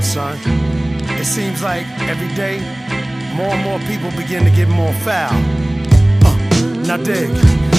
son. It seems like every day, more and more people begin to get more foul. Uh, now dig.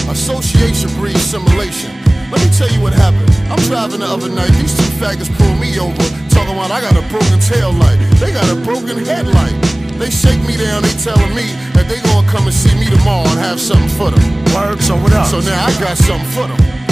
Association breeds simulation. Let me tell you what happened. I'm driving the other night. These two faggots pulled me over, talking about I got a broken tail light. They got a broken headlight. They shake me down, they telling me that they gonna come and see me tomorrow and have something for them. Word, so what up? So now I got something for them.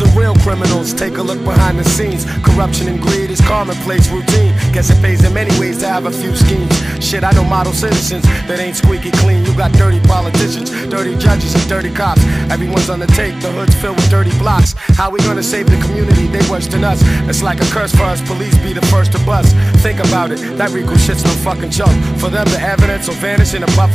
The real criminals? Take a look behind the scenes. Corruption and greed is commonplace routine. Guess it pays in many ways to have a few schemes. Shit, I know model citizens that ain't squeaky clean. You got dirty politicians, dirty judges, and dirty cops. Everyone's on the take, the hood's filled with dirty blocks. How we gonna save the community? They worse than us. It's like a curse for us. Police be the first to bust. Think about it, that Rico shit's no fucking joke. For them, the evidence will vanish in a puff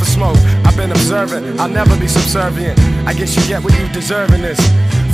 of smoke. I've been observant, I'll never be subservient. I guess you get what you deserve in this.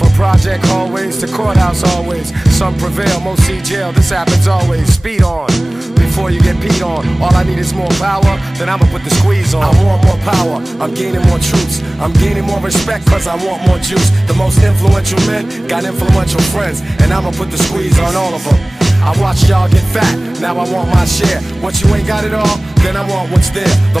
From project hallways to courthouse always. Some prevail, most see jail. This happens always. Speed on before you get peed on. All I need is more power, then I'ma put the squeeze on. I want more power, I'm gaining more troops. I'm gaining more respect cause I want more juice. The most influential men got influential friends, and I'ma put the squeeze on all of them. I watch y'all get fat, now I want my share. Once you ain't got it all, then I want what's there. The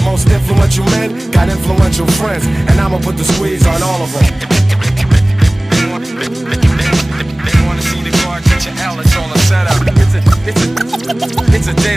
most influential men got influential friends, and I'ma put the squeeze on all of them.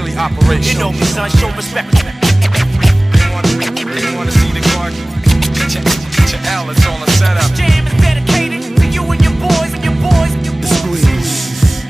Daily operation. You know me, son, show respect. They wanna, wanna see the your, get L, it's all a setup. Jam is dedicated to you and your boys and your boys and your The boys. squeeze.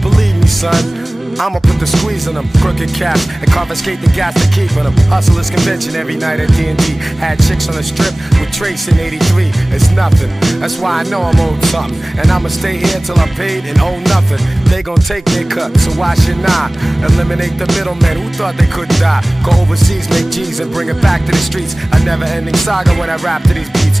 Believe me, son. I'ma put the squeeze in them, crooked caps, and confiscate the gas to keep in them. Hustlers convention every night at D&D. Had chicks on the strip with Trace in 83. It's nothing. That's why I know I'm owed something. And I'ma stay here till I'm paid and owe nothing. They gon' take their cut, so why should not? Eliminate the middlemen who thought they couldn't die. Go overseas, make G's, and bring it back to the streets. A never ending saga when I rap to these beats.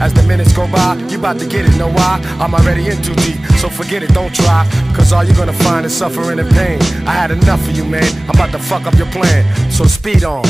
As the minutes go by, you about to get it, know why? I'm already in too deep, so forget it, don't try. Cause all you're gonna find is suffering and pain. I had enough of you, man. I'm about to fuck up your plan. So speed on.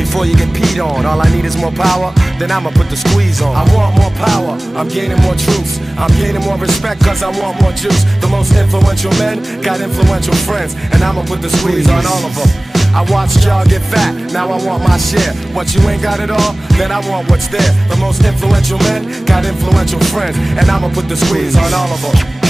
Before you get peed on, all I need is more power, then I'ma put the squeeze on. I want more power, I'm gaining more troops. I'm gaining more respect cause I want more juice. The most influential men got influential friends, and I'ma put the squeeze on all of them. I watched y'all get fat, now I want my share. Once you ain't got it all, then I want what's there. The most influential men got influential friends, and I'ma put the squeeze on all of them.